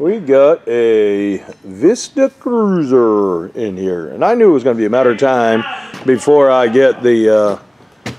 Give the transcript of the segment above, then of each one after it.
we got a Vista Cruiser in here. And I knew it was going to be a matter of time before I get the uh,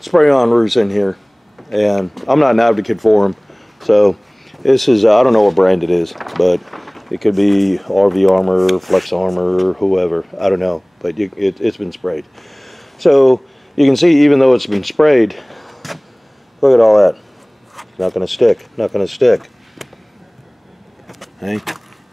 spray-on roofs in here. And I'm not an advocate for them. So this is, uh, I don't know what brand it is, but it could be RV Armor, Flex Armor, whoever. I don't know, but you, it, it's been sprayed. So you can see even though it's been sprayed, look at all that. Not going to stick, not going to stick. Hey,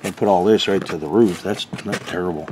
and put all this right to the roof. That's not terrible.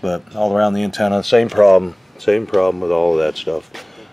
But all around the antenna, same problem. Same problem with all of that stuff.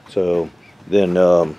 So then um,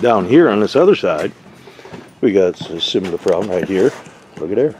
down here on this other side, we got a similar problem right here. Look at there.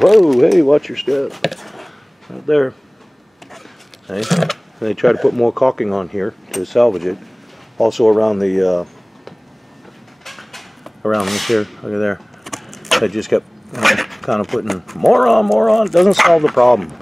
Whoa, hey, watch your step. Right there. Hey, they try to put more caulking on here to salvage it. Also around the uh, around this here. Look at there. I just kept you know, kind of putting more on, more on. Doesn't solve the problem.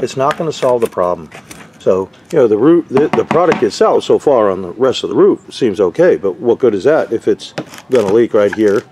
It's not going to solve the problem. So, you know, the root, the, the product itself so far on the rest of the roof seems okay, but what good is that if it's going to leak right here,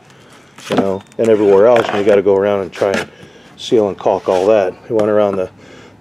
you know, and everywhere else, and you got to go around and try and seal and caulk all that. They went around the,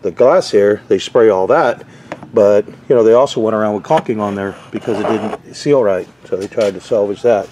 the glass here, they spray all that, but, you know, they also went around with caulking on there because it didn't seal right, so they tried to salvage that.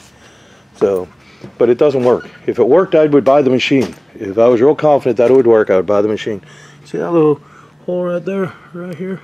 So, but it doesn't work. If it worked, I would buy the machine. If I was real confident that it would work, I would buy the machine. See that little hole right there, right here?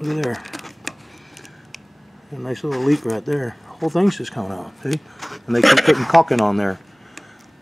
Look at there. A nice little leak right there. Whole thing's just coming out, see? And they keep putting caulking on there.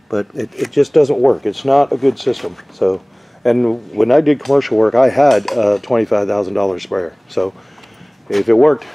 But it, it just doesn't work. It's not a good system. So, and when I did commercial work, I had a $25,000 sprayer. So if it worked,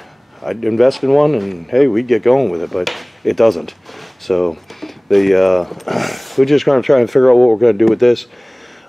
I'd invest in one and hey, we'd get going with it, but it doesn't. So the uh, we're just going to try and figure out what we're going to do with this.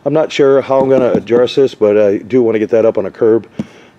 I'm not sure how I'm going to address this, but I do want to get that up on a curb.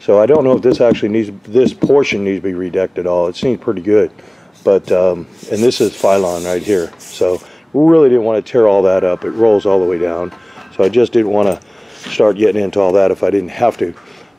So I don't know if this actually needs, this portion needs to be redecked at all. It seems pretty good. But, um, and this is Filon right here. So really didn't want to tear all that up. It rolls all the way down. So I just didn't want to start getting into all that if I didn't have to.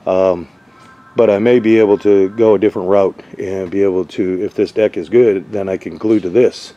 Um, but I may be able to go a different route and be able to, if this deck is good, then I can glue to this.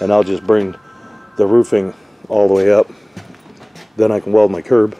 And I'll just bring the roofing all the way up. Then I can weld my curb.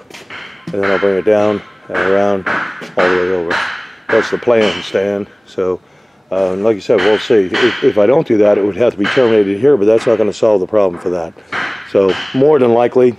And then I'll bring it down and around all the way over. That's the plan, Stan. So, uh, like you said, we'll see. If, if I don't do that, it would have to be terminated here, but that's not going to solve the problem for that. So, more than likely,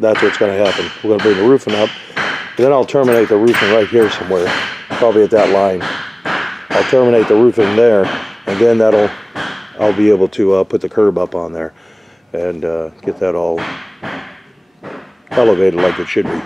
that's what's going to happen. We're going to bring the roofing up. Then I'll terminate the roofing right here somewhere, probably at that line. I'll terminate the roofing there, and then that'll, I'll be able to uh, put the curb up on there and uh, get that all elevated like it should be.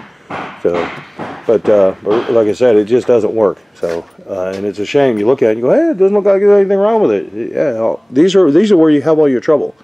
So, but, uh, like I said, it just doesn't work. So, uh, and it's a shame. You look at it and you go, hey, it doesn't look like there's anything wrong with it. Yeah, these are these are where you have all your trouble,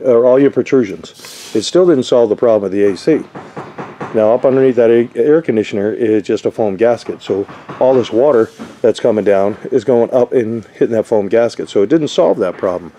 or all your protrusions. It still didn't solve the problem of the AC. Now, up underneath that air conditioner is just a foam gasket. So all this water that's coming down is going up and hitting that foam gasket. So it didn't solve that problem.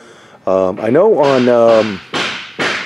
Um, I know on um,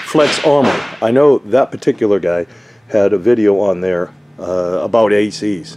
Flex Armor, I know that particular guy had a video on there uh, about ACs.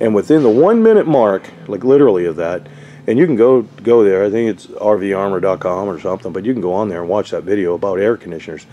And within the one minute mark, like literally of that, and you can go go there. I think it's rvarmor.com or something, but you can go on there and watch that video about air conditioners.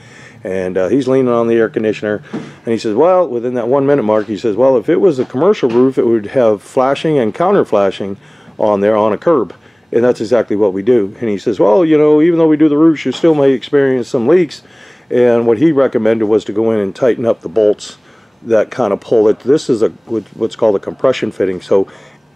And uh, he's leaning on the air conditioner, and he says, "Well, within that one minute mark, he says, well, if it was a commercial roof, it would have flashing and counter flashing on there on a curb." And that's exactly what we do. And he says, well, you know, even though we do the roofs, you still may experience some leaks. And what he recommended was to go in and tighten up the bolts that kind of pull it. This is a what's called a compression fitting. So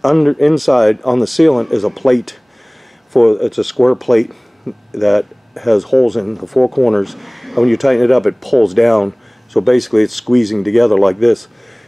under inside on the sealant is a plate for it's a square plate that has holes in the four corners. And when you tighten it up, it pulls down. So basically, it's squeezing together like this,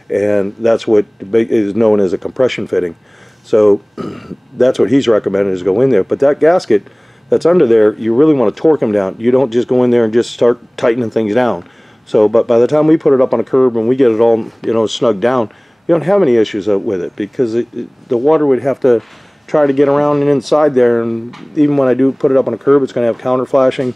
and that's what is known as a compression fitting. So that's what he's recommended is go in there. But that gasket that's under there, you really want to torque them down. You don't just go in there and just start tightening things down. So, but by the time we put it up on a curb and we get it all, you know, snugged down, you don't have any issues uh, with it because it, it, the water would have to try to get around and inside there. And even when I do put it up on a curb, it's going to have counter flashing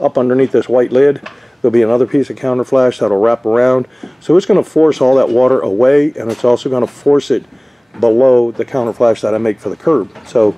up underneath this white lid. There'll be another piece of counter flash that'll wrap around. So it's going to force all that water away, and it's also going to force it below the counter flash that I make for the curb. So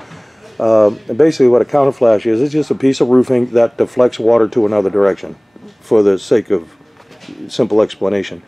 uh, and basically what a counter flash is, it's just a piece of roofing that deflects water to another direction for the sake of simple explanation.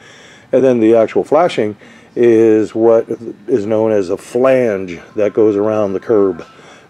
And then the actual flashing is what is known as a flange that goes around the curb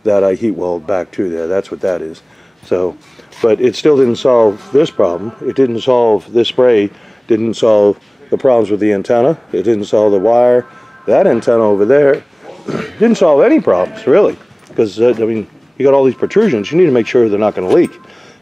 that I heat weld back to there. That's what that is. So, but it still didn't solve this problem. It didn't solve this spray, didn't solve the problems with the antenna. It didn't solve the wire. That antenna over there didn't solve any problems, really. Because, uh, I mean, you got all these protrusions. You need to make sure they're not going to leak.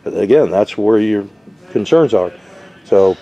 Again, that's where your concerns are. So,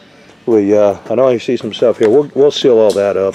we, uh, I know I see some stuff here. We'll, we'll seal all that up,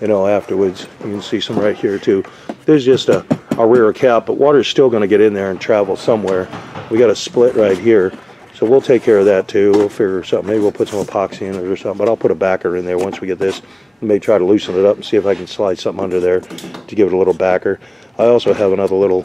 you know, afterwards. You can see some right here, too. There's just a, a rear cap, but water's still going to get in there and travel somewhere. We got a split right here. So we'll take care of that too. We'll figure something. Maybe we'll put some epoxy in it or something. But I'll put a backer in there once we get this. May try to loosen it up and see if I can slide something under there to give it a little backer. I also have another little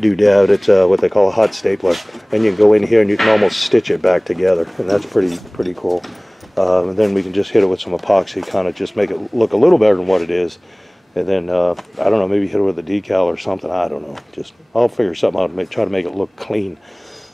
doodad. It's uh, what they call a hot stapler, and you can go in here and you can almost stitch it back together, and that's pretty pretty cool. Um, and then we can just hit it with some epoxy, kind of just make it look a little better than what it is. And then uh, I don't know, maybe hit it with a decal or something. I don't know. Just I'll figure something out to make, try to make it look clean.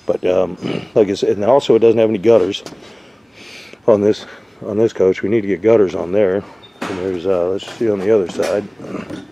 But um, like I said, and also it doesn't have any gutters on this on this coach. We need to get gutters on there. And there's uh, let's see on the other side.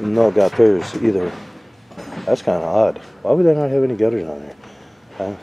No got theirs either. That's kind of odd. Why would they not have any gutters on there?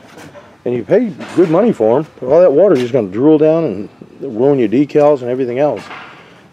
And you pay good money for them. All that water is just going to drool down and ruin your decals and everything else.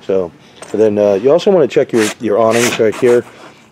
So, then uh, you also want to check your, your awnings right here.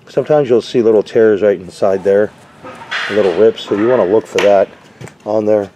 Sometimes you'll see little tears right inside there, little rips. So you want to look for that on there.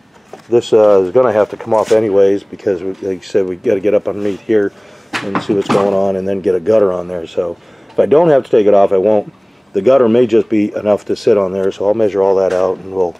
This uh, is going to have to come off anyways because, like I said, we got to get up underneath here and see what's going on and then get a gutter on there. So if I don't have to take it off, I won't. The gutter may just be enough to sit on there, so I'll measure all that out and we'll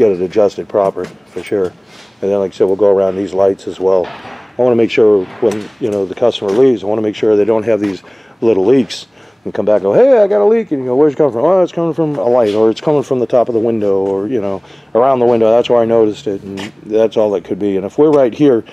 get it adjusted proper for sure. And then, like I said, we'll go around these lights as well. I want to make sure when you know the customer leaves, I want to make sure they don't have these little leaks and come back and go, hey, I got a leak. And you go, where's it coming from? Oh, it's coming from a light, or it's coming from the top of the window, or you know, around the window. That's where I noticed it, and that's all it could be. And if we're right here,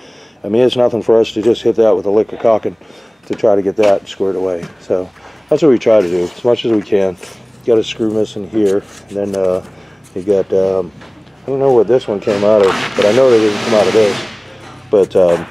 I mean, it's nothing for us to just hit that with a lick of caulking to try to get that squared away. So that's what we try to do as much as we can. Got a screw missing here, and then uh, you got. Um, don't know what this one came out of, but I know they didn't come out of this. But um,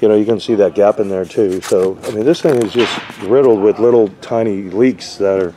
you know, you can see that gap in there too. So I mean, this thing is just riddled with little tiny leaks that are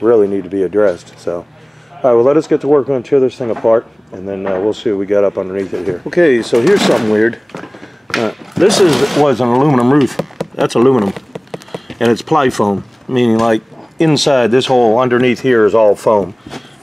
really need to be addressed. So. All right, well, let us get to work. We're going to tear this thing apart, and then uh, we'll see what we got up underneath it here. Okay, so here's something weird. Uh, this is was an aluminum roof. That's aluminum, and it's ply foam, meaning like inside this hole underneath here is all foam.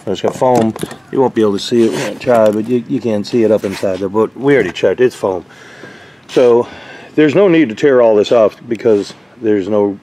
It's got foam. You won't be able to see it. We won't try, but you, you can see it up inside there. But we already checked. It's foam. So there's no need to tear all this off because there's no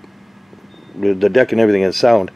the deck and everything is sound.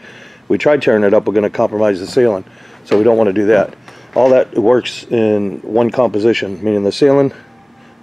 We tried tearing it up. We're going to compromise the ceiling, so we don't want to do that. All that works in one composition, meaning the ceiling,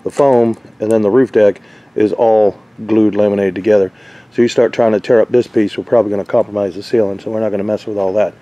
the foam, and then the roof deck is all glued, laminated together. So you start trying to tear up this piece, we're probably going to compromise the ceiling, so we're not going to mess with all that.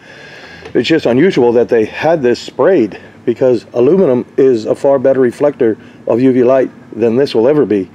It's just unusual that they had this sprayed because aluminum is a far better reflector of UV light than this will ever be.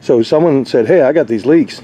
So someone said, hey, I got these leaks.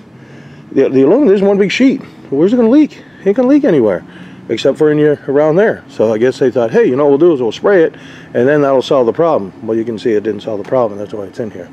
The, the aluminum is one big sheet. Where's it going to leak? It ain't going to leak anywhere except for in your around there. So I guess they thought, hey, you know what we'll do is we'll spray it, and then that'll solve the problem. Well, you can see it didn't solve the problem. That's why it's in here.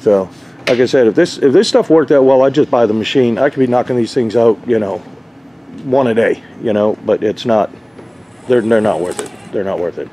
So, like I said, if this if this stuff worked that well, I'd just buy the machine. I could be knocking these things out, you know, one a day, you know, but it's not. They're they're not worth it. They're not worth it.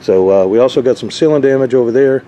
So uh, we also got some ceiling damage over there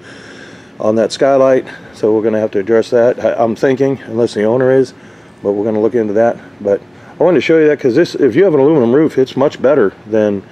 on that skylight. So we're going to have to address that. I, I'm thinking, unless the owner is, but we're going to look into that. But I wanted to show you that because this, if you have an aluminum roof, it's much better than,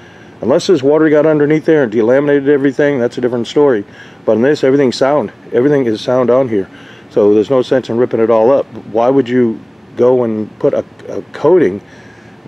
unless this water got underneath there and delaminated everything, that's a different story. But in this, everything's sound. Everything is sound on here. So there's no sense in ripping it all up. Why would you go and put a, a coating,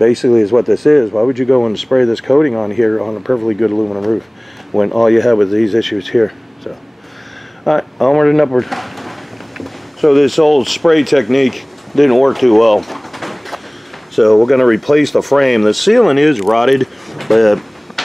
basically is what this is, why would you go and spray this coating on here on a perfectly good aluminum roof when all you have is these issues here? So, all right, onward and upward. So this old spray technique didn't work too well. So we're going to replace the frame. The ceiling is rotted, but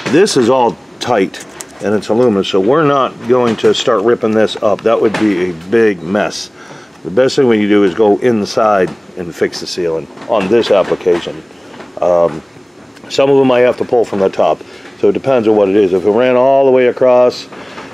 this is all tight and it's aluminum. So we're not going to start ripping this up. That would be a big mess. The best thing we can do is go inside and fix the ceiling on this application. Um, Some of them I have to pull from the top. So it depends on what it is. If it ran all the way across,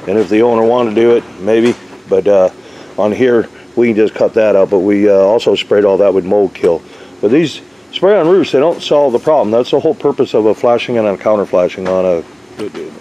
and if the owner wanted to do it, maybe. But uh, on here, we can just cut that out. But we uh, also sprayed all that with mold kill. But these spray on roofs, they don't solve the problem. That's the whole purpose of a flashing and a counter flashing on a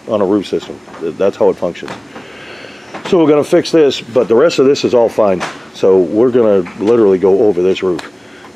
on a roof system. That's how it functions. So we're going to fix this, but the rest of this is all fine. So we're going to literally go over this roof,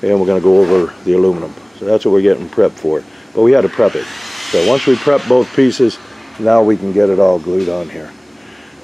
and we're going to go over the aluminum. That's what we're getting prepped for. But we had to prep it. So once we prep both pieces, now we can get it all glued on here.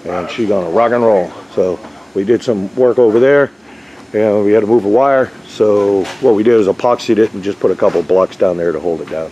And she's to rock and roll. So we did some work over there, and we had to move a wire. So what we did is epoxied it and just put a couple blocks down there to hold it down.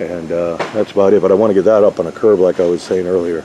And uh, that's about it. But I want to get that up on a curb like I was saying earlier.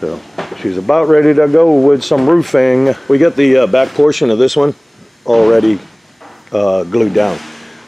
So she's about ready to go with some roofing. We got the uh, back portion of this one already uh, glued down.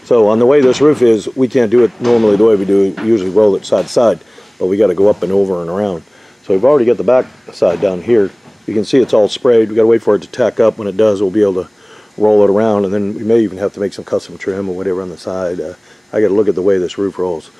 So on the way this roof is, we can't do it normally the way we do it, usually roll it side to side, but we got to go up and over and around. So we've already got the back side down here. You can see it's all sprayed. We got to wait for it to tack up. When it does, we'll be able to roll it around, and then we may even have to make some custom trim or whatever on the side. Uh, I got to look at the way this roof rolls.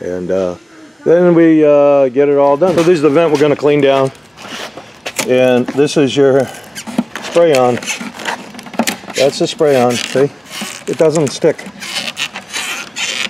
And uh, then we uh, get it all done. So this is the vent we're going to clean down. And this is your spray on. That's the spray on, see? It doesn't stick.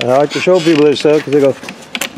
And I like to show people this stuff because they go,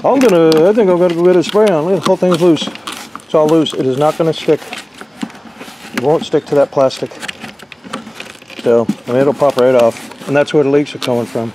I'm gonna, I think I'm gonna go get a spray on. Look, the whole thing's loose. It's all loose. It is not gonna stick. It won't stick to that plastic. So, I mean, it'll pop right off. And that's where the leaks are coming from.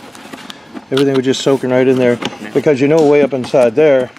Everything was just soaking right in there. Because you know way up inside there,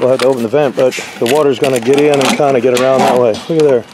we'll have to open the vent, but the water's gonna get in and kind of get around that way. Look at there.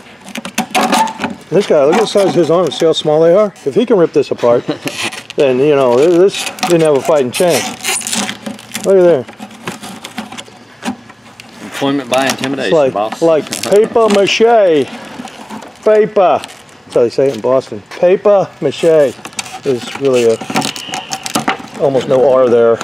This guy, look at the size of his arms. See how small they are? If he can rip this apart, then, you know, this didn't have a fighting chance. Look at there. Employment by intimidation, It's like, boss. like paper mache. Paper. That's how they say it in Boston. Paper mache. is really a almost no R there.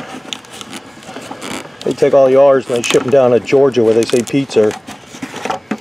They take all the R's and they ship them down to Georgia where they say pizza.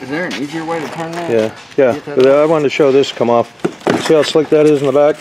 Is there an easier way to turn that? Yeah, yeah. I wanted to show this come off. See how slick that is in the back?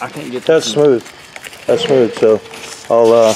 I can't get That's smooth. That's smooth. So I'll uh,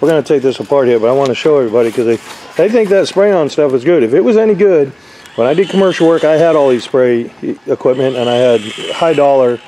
we're gonna take this apart here, but I want to show everybody because they they think that spray on stuff is good. If it was any good, when I did commercial work, I had all these spray equipment and I had high dollar,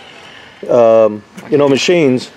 um, you know, machines,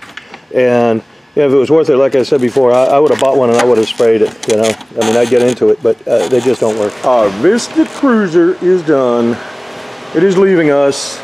and you know, if it was worth it, like I said before, I, I would have bought one and I would have sprayed it. You know, I mean, I'd get into it, but uh, they just don't work. Our Vista Cruiser is done. It is leaving us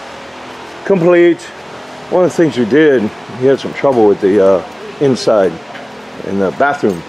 complete. One of the things we did, we had some trouble with the uh, inside in the bathroom.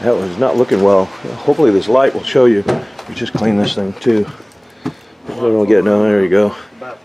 That was not looking well. Hopefully this light will show you. We just cleaned this thing too. I don't get no. There you go.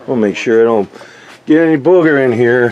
We'll make sure I don't get any booger in here.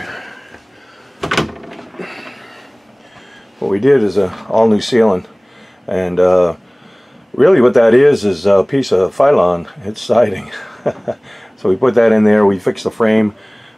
What we did is a all new ceiling, and uh, really what that is is a piece of Filon. It's siding. so we put that in there. We fixed the frame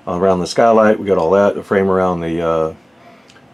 around the skylight. We got all that. The frame around the uh,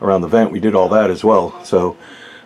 around the vent. We did all that as well. So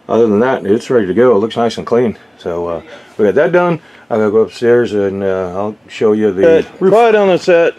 other than that, it's ready to go. It looks nice and clean. So uh, we got that done. I'm gonna go upstairs and uh, I'll show you the right on the set.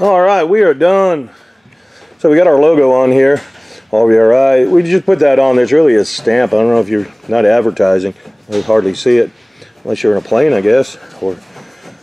All right, we are done. So we got our logo on here. All be all right. We just put that on. There's really a stamp. I don't know if you're not advertising. You hardly see it unless you're in a plane, I guess, or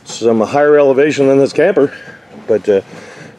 some higher elevation than this camper. But uh,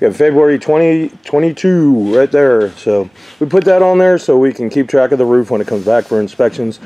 we have February 2022 right there. So we put that on there so we can keep track of the roof when it comes back for inspections,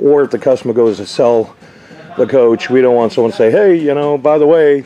or if the customer goes to sell the coach, we don't want someone to say, "Hey, you know, by the way."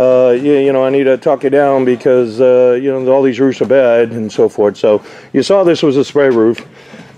uh, you, you know, I need to talk you down because, uh, you know, all these roofs are bad and so forth. So you saw this was a spray roof.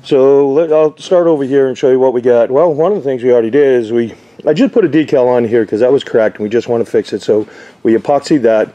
So let, I'll start over here and show you what we got. Well, one of the things we already did is we, I just put a decal on here because that was cracked and we just want to fix it. So we epoxied that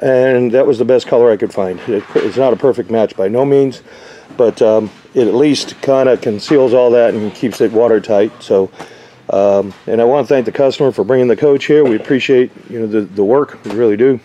and that was the best color I could find. It, it's not a perfect match by no means, but um, it at least kind of conceals all that and keeps it watertight. So um, and I want to thank the customer for bringing the coach here. We appreciate you know the, the work, we really do,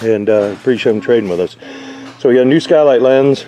and uh, appreciate them trading with us. So we got a new skylight lens,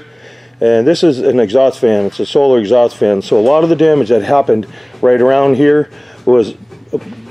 and this is an exhaust fan. It's a solar exhaust fan. So a lot of the damage that happened right around here was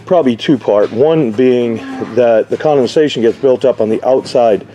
probably two part. One being that the condensation gets built up on the outside,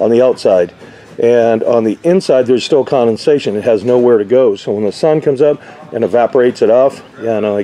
on the outside, and on the inside there's still condensation. It has nowhere to go. So when the sun comes up and evaporates it off, yeah, I know I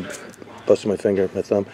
busted my finger, my thumb.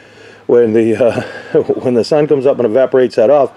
When the uh, when the sun comes up and evaporates that off,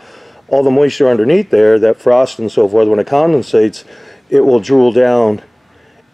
all the moisture underneath there, that frost and so forth, when it condensates, it will drool down,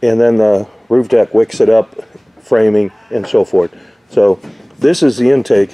and then the roof deck wicks it up, framing and so forth. So this is the intake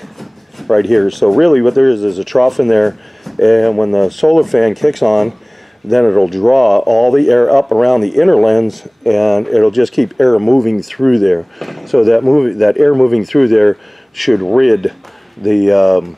right here. So really what there is is a trough in there, and when the solar fan kicks on, then it'll draw all the air up around the inner lens and it'll just keep air moving through there. So that move, that air moving through there should rid the um,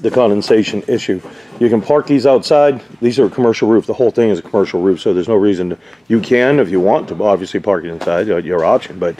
the condensation issue. You can park these outside. These are commercial roof. The whole thing is a commercial roof, so there's no reason to. You can, if you want to, obviously park it inside, uh, your option, but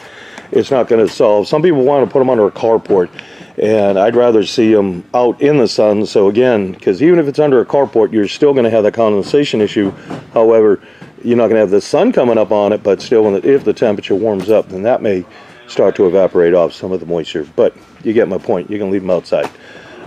it's not going to solve. Some people want to put them under a carport, and I'd rather see them out in the sun. So again, because even if it's under a carport, you're still going to have that condensation issue. However, you're not going to have the sun coming up on it, but still, the, if the temperature warms up, then that may start to evaporate off some of the moisture. But you get my point. You can leave them outside.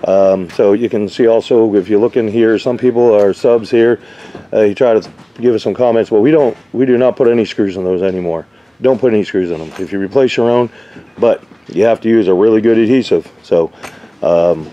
Um, so you can see also if you look in here, some people are subs here. Uh, you try to give us some comments. Well, we don't, we do not put any screws in those anymore. Don't put any screws in them. If you replace your own, but you have to use a really good adhesive. So, um,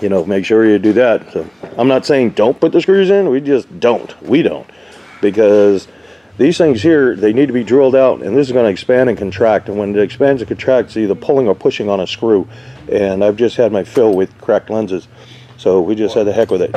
you know, make sure you do that. So I'm not saying don't put the screws in. We just don't. We don't because these things here, they need to be drilled out, and this is going to expand and contract. And when it expands and contracts, either pulling or pushing on a screw. And I've just had my fill with cracked lenses, so we just had the heck with it.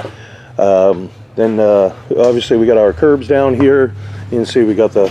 Um, then uh, obviously we got our curbs down here. You can see we got the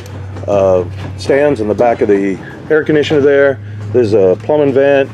uh, stands in the back of the air conditioner there. There's a plumbing vent,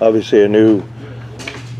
obviously a new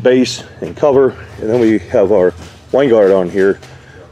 base and cover, and then we have our Winegard on here.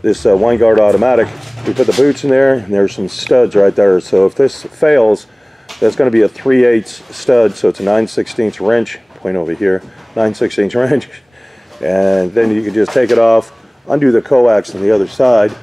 This uh, Winegard automatic we put the boots in there and there's some studs right there so if this fails that's going to be a 3 8 stud so it's a 9 16 wrench point over here 9 16 wrench and then you can just take it off undo the coax on the other side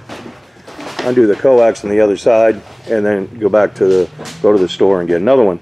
undo the coax on the other side and then go back to the go to the store and get another one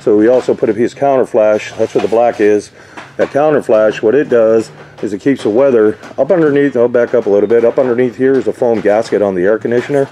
so we also put a piece of counter flash that's what the black is that counter flash what it does is it keeps the weather up underneath, I'll back up a little bit, up underneath here is a foam gasket on the air conditioner.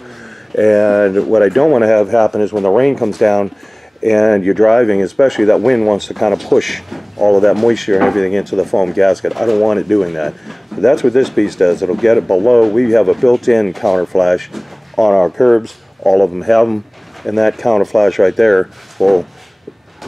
And what I don't want to have happen is when the rain comes down and you're driving, especially that wind wants to kind of push all of that moisture and everything into the foam gasket. I don't want it doing that. That's what this piece does. It'll get it below. We have a built-in counter flash on our curbs. All of them have them. And that counter flash right there will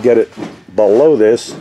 get it below this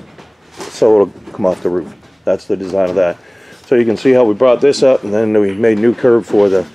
so it'll come off the roof. That's the design of that. So you can see how we brought this up and then we made new curb for the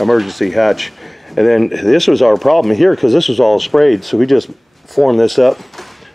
emergency hatch. And then this was our problem here because this was all sprayed. So we just formed this up,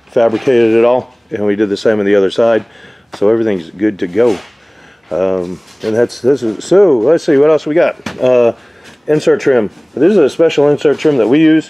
fabricated it all, and we did the same on the other side. So everything's good to go. Um, and that's this is so let's see what else we got. Uh, insert trim. This is a special insert trim that we use.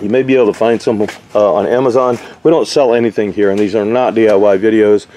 You may be able to find some uh, on Amazon. We don't sell anything here, and these are not DIY videos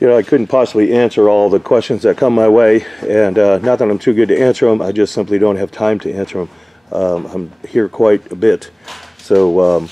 you know, I couldn't possibly answer all the questions that come my way, and uh, not that I'm too good to answer them, I just simply don't have time to answer them. Um, I'm here quite a bit, so, um,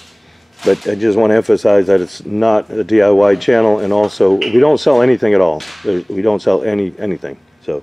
but I just want to emphasize that it's not a DIY channel, and also, we don't sell anything at all. We don't sell any anything, so,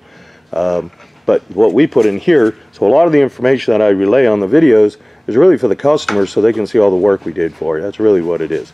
um, but what we put in here, so a lot of the information that I relay on the videos is really for the customers so they can see all the work we did for you. That's really what it is.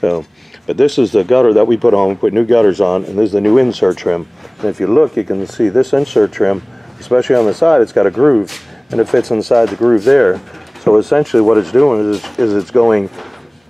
So, but this is the gutter that we put on. We put new gutters on, and this is the new insert trim. And if you look, you can see this insert trim, especially on the side, it's got a groove, and it fits inside the groove there. So essentially what it's doing is, is it's going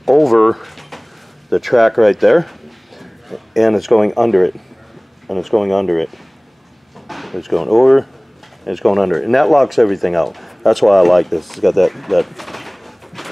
over the track right there, and it's going under it. And it's going under it. It's going over, it's going under. And that locks everything out. That's why I like this. It's got that, that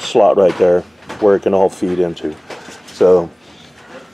slot right there where it can all feed into. So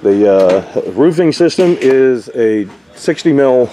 the uh, roofing system is a 60 mil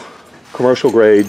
commercial grade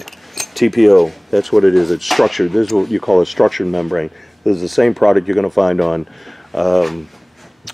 TPO. That's what it is. It's structured. This is what you call a structured membrane. This is the same product you're going to find on um,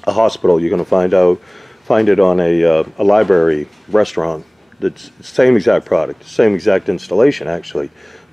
a hospital. You're going to find out find it on a, uh, a library, restaurant. The same exact product, same exact installation actually.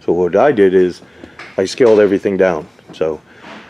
So what I did is I scaled everything down. So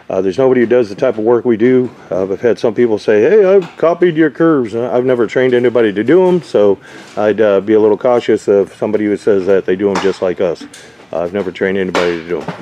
uh, there's nobody who does the type of work we do. Uh, I've had some people say, hey, I've copied your curves. I've never trained anybody to do them, so I'd uh, be a little cautious of somebody who says that they do them just like us. I've never trained anybody to do them.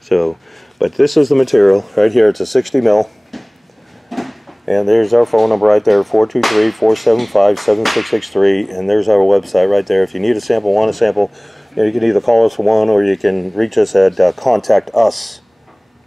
So, but this is the material right here. It's a 60 mil. And there's our phone number right there, 423-475-7663. And there's our website right there. If you need a sample, want a sample, you, know, you can either call us one or you can reach us at uh, contact us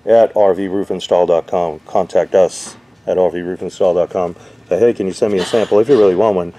at rvroofinstall.com. Contact us at rvroofinstall.com. Say, hey, can you send me a sample if you really want one?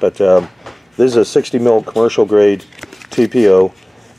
But um, this is a 60 mil commercial grade TPO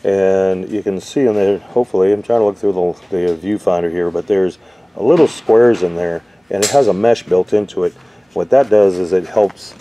and you can see in there hopefully I'm trying to look through the, the viewfinder here but there's a little squares in there and it has a mesh built into it what that does is it helps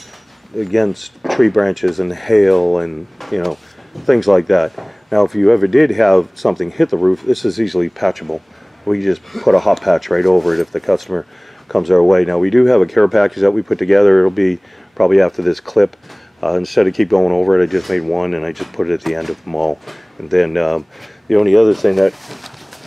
against tree branches and hail and you know things like that now if you ever did have something hit the roof this is easily patchable we just put a hot patch right over it if the customer comes our way now we do have a care package that we put together it'll be probably after this clip uh, instead of keep going over it, I just made one and I just put it at the end of them all. And then um, the only other thing that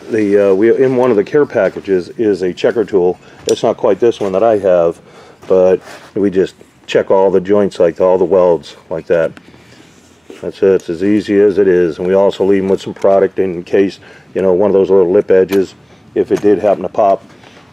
the uh, we in one of the care packages is a checker tool. It's not quite this one that I have, but we just check all the joints like all the welds like that. That's it. It's as easy as it is. And we also leave them with some product in case you know one of those little lip edges, if it did happen to pop,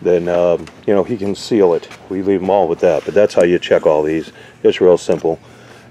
then um, you know he can seal it. We leave them all with that. But that's how you check all these. It's real simple.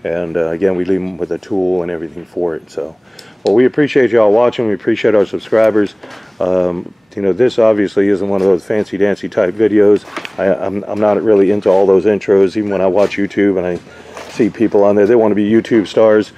And uh, again, we leave them with a tool and everything for it. So, well, we appreciate y'all watching. We appreciate our subscribers. Um, you know, this obviously isn't one of those fancy dancy type videos. I, I'm, I'm not really into all those intros. Even when I watch YouTube and I see people on there, they want to be YouTube stars.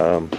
Um,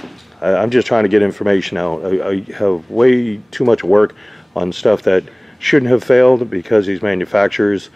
I, am just trying to get information out. I, I have way too much work on stuff that shouldn't have failed because these manufacturers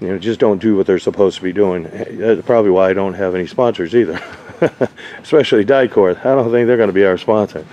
you know, just don't do what they're supposed to be doing. That's probably why I don't have any sponsors either, especially Dicor. I don't think they're going to be our sponsor.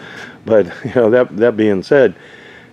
But you know, that that being said,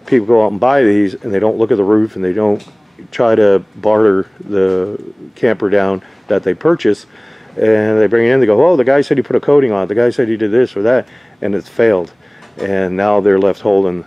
people go out and buy these and they don't look at the roof and they don't try to barter the camper down that they purchase, and they bring it in. They go, "Oh, the guy said he put a coating on it. The guy said he did this or that," and it's failed. And now they're left holding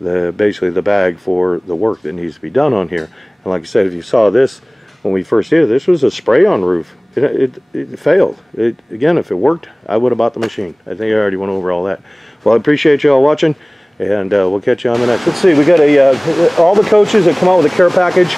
the basically the bag for the work that needs to be done on here. And like I said, if you saw this when we first did it. This was a spray-on roof. It, it, it failed. It, again, if it worked, I would have bought the machine. I think I already went over all that. Well, I appreciate you all watching, and uh, we'll catch you on the next. Let's see, we got a uh, all the coaches that come out with a care package.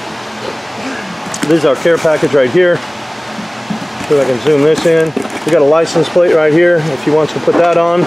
This is our care package right here. See if I can zoom this in. We got a license plate right here if you want to put that on.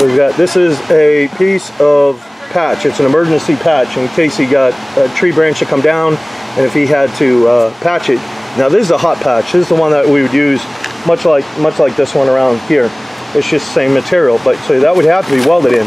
We've got, this is a piece of patch. It's an emergency patch in case he got a tree branch to come down and if he had to uh, patch it now this is a hot patch this is the one that we would use much like much like this one around here it's just the same material but so that would have to be welded in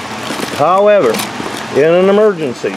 however in an emergency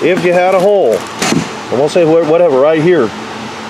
if you had a hole and we'll say whatever right here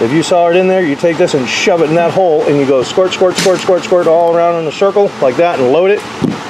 if you saw it in there you take this and shove it in that hole and you go squirt squirt squirt squirt squirt all around in a circle like that and load it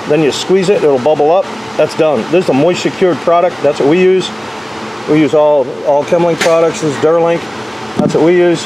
then you squeeze it it'll bubble up that's done this is a moisture cured product that's what we use we use all, all Chemlink products. This is Duralink. That's what we use.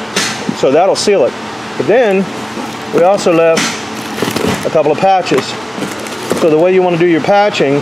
So that'll seal it. But then we also left a couple of patches. So the way you want to do your patching,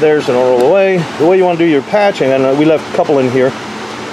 there's an roll away. The way you want to do your patching, and we left a couple in here,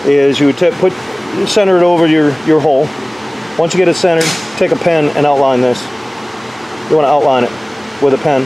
is you would put center it over your, your hole. Once you get it centered, take a pen and outline this. You want to outline it with a pen.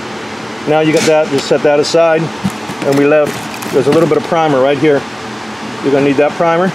Now you got that, just set that aside. And we left there's a little bit of primer right here. You're gonna need that primer.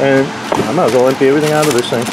And I might as well empty everything out of this thing.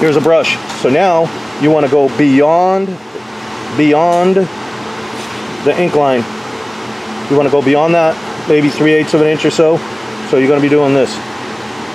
Here's a brush. So now you wanna go beyond, beyond the ink line. You wanna go beyond that, maybe 3 eighths of an inch or so. So you're gonna be doing this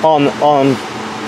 on, on,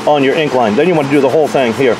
on your ink line. Then you wanna do the whole thing here.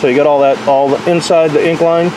So you got all that, all the inside the ink line,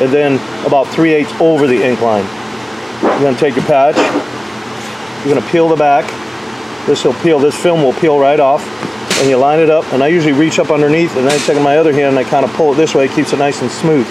and then about 3 eighths over the ink line. You're gonna take your patch, you're gonna peel the back. This will peel, this film will peel right off and you line it up and I usually reach up underneath and then I take my other hand and I kind of pull it this way, it keeps it nice and smooth.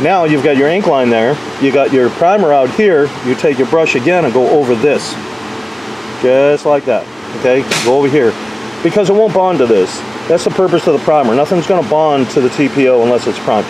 Now you've got your ink line there, you got your primer out here, you take your brush again and go over this. Just like that, okay? Go over here. Because it won't bond to this. That's the purpose of the primer. Nothing's gonna bond to the TPO unless it's primed.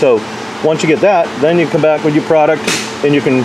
So once you get that, then you come back with your product and you can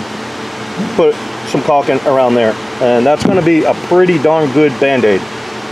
put some caulking around there. And that's going to be a pretty darn good Band-Aid.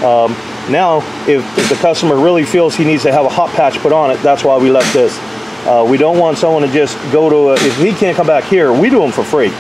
Um, now, if, if, the customer really feels he needs to have a hot patch put on it, that's why we left this. Uh, we don't want someone to just go to a, if he can't come back here, we do them for free.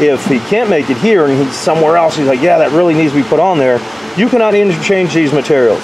If he can't make it here and he's somewhere else, he's like, yeah, that really needs to be put on there. You cannot interchange these materials.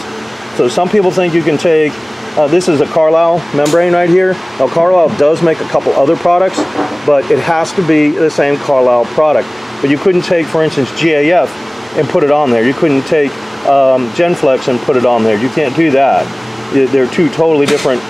So some people think you can take, uh, this is a Carlisle membrane right here. Now Carlisle does make a couple other products, but it has to be the same Carlisle product. But you couldn't take, for instance, GAF and put it on there. You couldn't take um, Genflex and put it on there. You can't do that. They're two totally different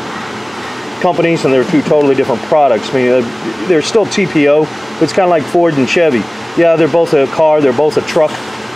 companies and they're two totally different products. I mean, uh, they're still TPO, it's kind of like Ford and Chevy. Yeah, they're both a car, they're both a truck,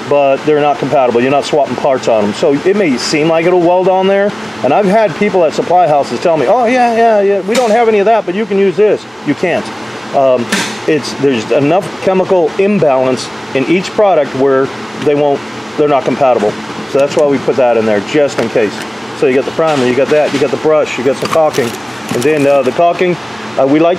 but they're not compatible. You're not swapping parts on them. So it may seem like it'll weld on there. And I've had people at supply houses tell me, oh, yeah, yeah, yeah, we don't have any of that, but you can use this. You can't. Um, it's There's enough chemical imbalance in each product where they won't, they're not compatible. So that's why we put that in there, just in case. So you got the primer, you got that, you got the brush, you got some caulking. And then uh, the caulking, uh, we like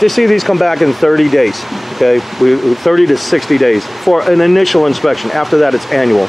to see these come back in 30 days, okay? We, 30 to 60 days for an initial inspection. After that, it's annual.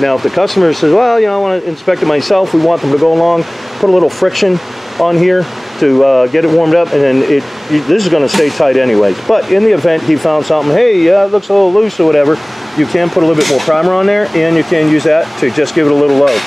Now, if the customer says, well, you know, I want to inspect it myself, we want them to go along, put a little friction on here to uh, get it warmed up, and then it, this is going to stay tight anyways. But in the event he found something, hey, uh, it looks a little loose or whatever, you can put a little bit more primer on there, and you can use that to just give it a little load,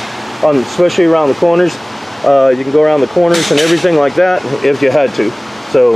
especially around the corners. Uh, you can go around the corners and everything like that if you had to. So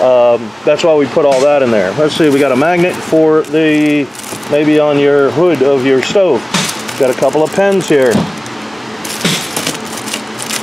um, that's why we put all that in there. Let's see, we got a magnet for the, maybe on your hood of your stove. Got a couple of pens here.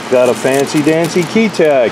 Got a fancy dancy key tag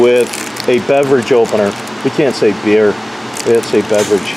with a beverage opener. We can't say beer, it's a beverage.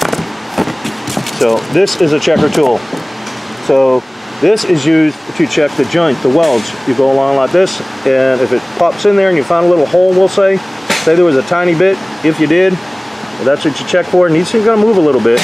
So this is a checker tool. So this is used to check the joint, the welds. You go along like this, and if it pops in there and you find a little hole, we'll say, say there was a tiny bit, if you did, well, that's what you check for, these things are gonna move a little bit.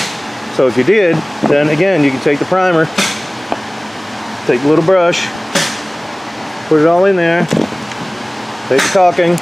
So if you did, then again, you can take the primer, take a little brush, put it all in there, take the caulking,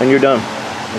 and you're done.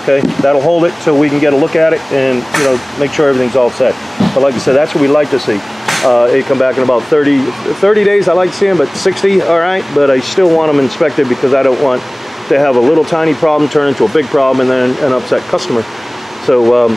Okay, that'll hold it so we can get a look at it and you know make sure everything's all set. But like I said, that's what we like to see. Uh, they come back in about 30, 30 days. I like to see them, but 60, all right. But I still want them inspected because I don't want to have a little tiny problem turn into a big problem and then an upset customer. So um,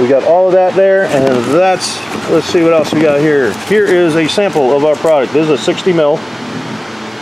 we got all of that there, and that's, let's see what else we got here. Here is a sample of our product. This is a 60 mil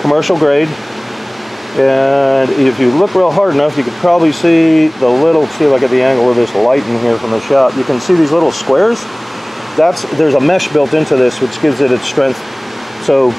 commercial grade. And if you look real hard enough, you could probably see the little, see like at the angle of this light in here from the shop, you can see these little squares that's there's a mesh built into this which gives it its strength. So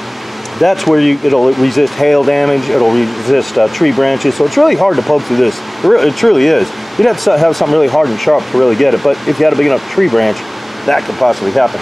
that's where you it'll resist hail damage. It'll resist uh, tree branches. So it's really hard to poke through this. It, really, it truly is. You'd have to have something really hard and sharp to really get it. But if you had a big enough tree branch, that could possibly happen.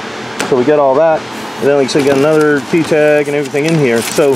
So we get all that. And then like I got another T-tag and everything in here. So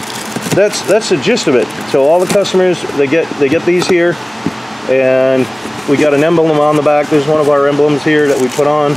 that's that's the gist of it. So all the customers they get they get these here, and we got an emblem on the back. There's one of our emblems here that we put on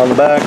on the back.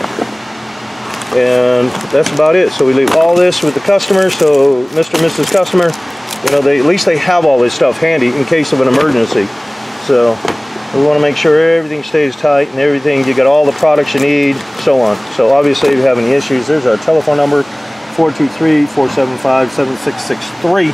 And that's about it. So we leave all this with the customer. So Mr. and Mrs. Customer, you know, they at least they have all this stuff handy in case of an emergency. So we want to make sure everything stays tight and everything, you got all the products you need, so on. So obviously if you have any issues, there's our telephone number, 423-475-7663.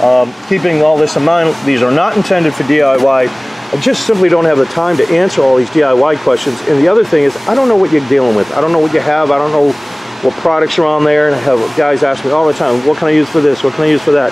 Um, keeping all this in mind, these are not intended for DIY. I just simply don't have the time to answer all these DIY questions. And the other thing is, I don't know what you're dealing with. I don't know what you have. I don't know what products are on there. And I have guys ask me all the time, what can I use for this? What can I use for that?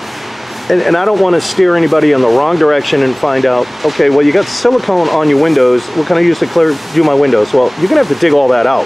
And, and I don't want to steer anybody in the wrong direction and find out, okay, well, you got silicone on your windows. What can I use to clear, do my windows? Well, you're going to have to dig all that out.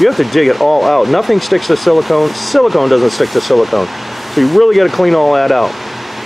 You have to dig it all out. Nothing sticks to silicone. Silicone doesn't stick to silicone. So you really got to clean all that out.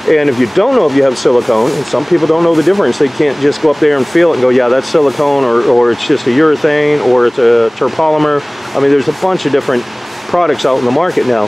And if you don't know if you have silicone, and some people don't know the difference, they can't just go up there and feel it and go, yeah, that's silicone, or, or it's just a urethane, or it's a terpolymer. I mean, there's a bunch of different products out in the market now.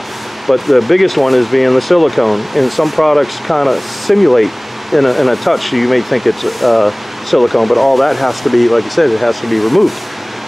But the biggest one is being the silicone. And some products kind of simulate in a, in a touch, you may think it's uh, silicone, but all that has to be, like I said, it has to be removed.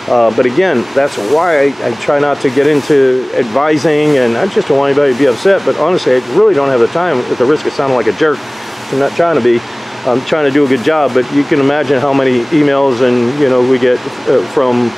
Uh, but again, that's why I, I, try not to get into advising, and I just don't want anybody to be upset. But honestly, I really don't have the time at the risk of sounding like a jerk. I'm not trying to be. I'm trying to do a good job, but you can imagine how many emails and you know we get uh, from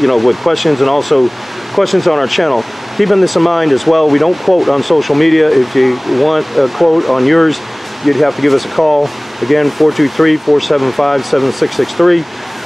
you know with questions and also questions on our channel. Keeping this in mind as well, we don't quote on social media. If you want a quote on yours, you'd have to give us a call Again, 423-475-7663.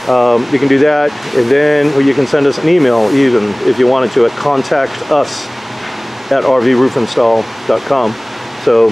Um, you can do that, and then you can send us an email even if you wanted to at contact us at rvroofinstall.com. So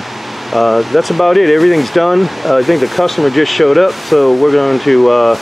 uh, that's about it. Everything's done. Uh, I think the customer just showed up, so we're going to uh,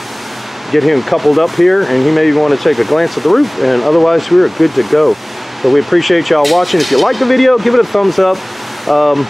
get him coupled up here, and he may want to take a glance at the roof, and otherwise we're good to go. So we appreciate y'all watching. If you like the video, give it a thumbs up. Um,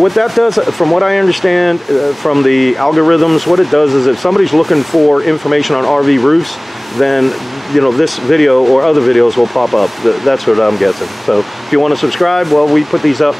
what that does, from what I understand uh, from the algorithms, what it does is if somebody's looking for information on RV roofs, then you know this video or other videos will pop up. That's what I'm guessing. So if you want to subscribe, well, we put these up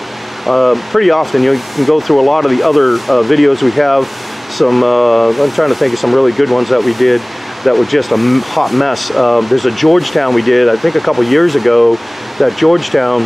uh, pretty often. You can go through a lot of the other uh, videos we have. Some, uh, I'm trying to think of some really good ones that we did that were just a hot mess. Um, there's a Georgetown we did, I think a couple years ago, that Georgetown,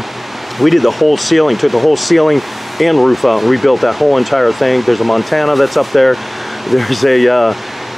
we did the whole ceiling, took the whole ceiling and roof out and rebuilt that whole entire thing. There's a Montana that's up there. There's a, uh,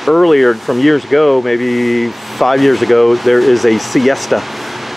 earlier from years ago, maybe five years ago, there is a Siesta.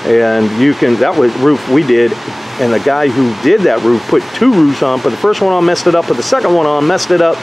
And you can, that was roof we did. And the guy who did that roof put two roofs on, put the first one on, messed it up, put the second one on, messed it up.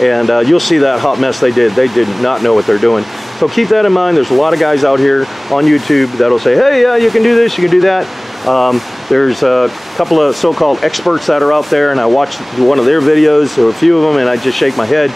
And uh, you'll see that hot mess they did. They did not know what they're doing. So keep that in mind. There's a lot of guys out here on YouTube that'll say, hey, yeah, you can do this, you can do that. Um, there's a couple of so-called experts that are out there, and I watched one of their videos, or a few of them, and I just shake my head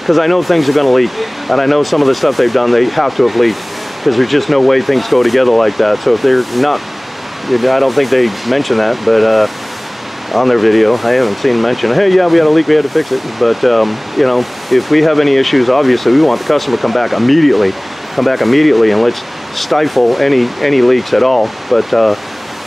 because I know things are going to leak. And I know some of the stuff they've done, they have to have leaked because there's just no way things go together like that. So if they're not, I don't think they mention that, but uh, on their video, I haven't seen mention, hey, yeah, we had a leak, we had to fix it. But, um, you know, if we have any issues, obviously we want the customer to come back immediately, come back immediately and let's stifle any, any leaks at all. But, uh,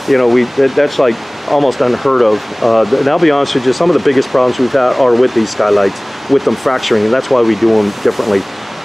you know, we that, that's like almost unheard of. Uh, and I'll be honest with you, some of the biggest problems we've had are with these skylights, with them fracturing, and that's why we do them differently.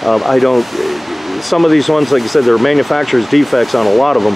Um, I don't, some of these ones, like I said, they're manufacturer's defects on a lot of them.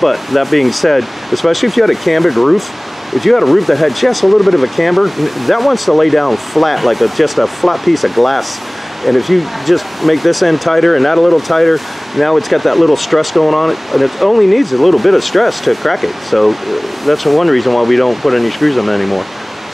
But that being said, especially if you had a cambered roof, if you had a roof that had just a little bit of a camber, that wants to lay down flat, like a, just a flat piece of glass. And if you just make this end tighter and that a little tighter, now it's got that little stress going on it, and it only needs a little bit of stress to crack it. So uh, that's one reason why we don't put any screws on anymore.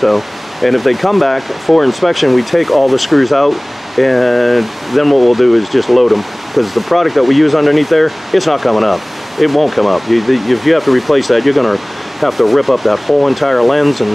So, and if they come back for inspection, we take all the screws out, and then what we'll do is just load them because the product that we use underneath there, it's not coming up. It won't come up. You, if you have to replace that, you're gonna have to rip up that whole entire lens, and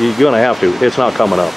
you're gonna have to. It's not coming up.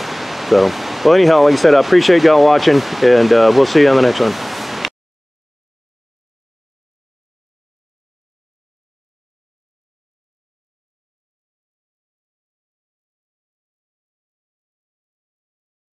So, well, anyhow, like I said, I appreciate y'all watching, and uh, we'll see you on the next one.